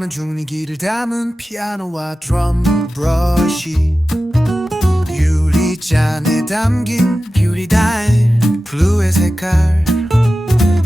남은 중리기를 담은 피아노와 드럼 브러쉬. 유리잔에 담긴 유리달 블루의 색깔.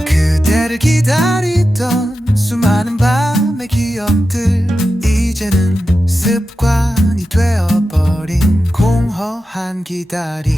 그대를 기다리던 수많은 밤의 기억들. 이제는 습관이 되어버린 공허한 기다림.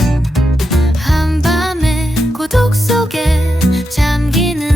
한밤의 고독 속에 잠기는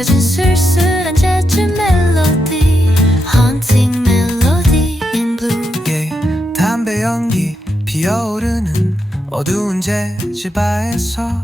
남겨진 쓸쓸한 재즈 멜로디 Haunting melody in blue yeah. 담배 연기 피어오르는 어두운 재즈 바에서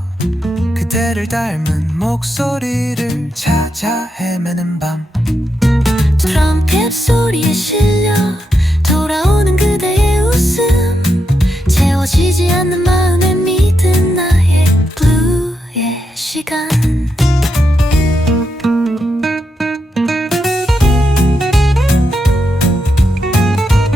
그대를 닮은 목소리를 찾아 헤매는 밤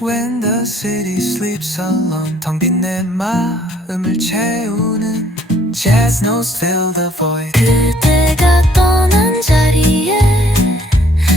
When the city sleeps alone 텅빈 내 마음을 채우는 Jazz notes fill the void 그대가 떠난 자리에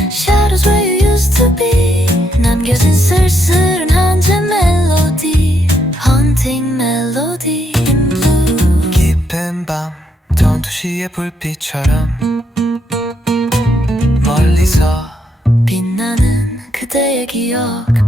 Shadows where you used to be 남겨진 쓸쓸한 한재 멜로디 Haunting melody in blue 깊은 밤 도시의 불빛처럼 멀리서 빛나는 그대의 기억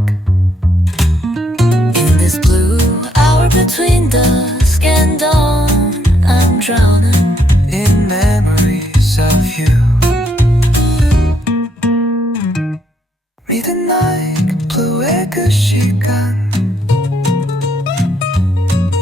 그 시간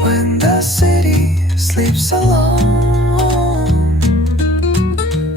When the city sleeps alone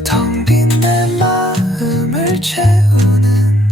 텅 빈 내 마음을 채우는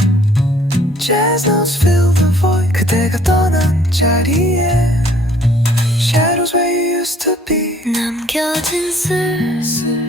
Jazz notes fill the void 그대가 떠난 자리에 Shadows where you used to be 남겨진 쓸쓸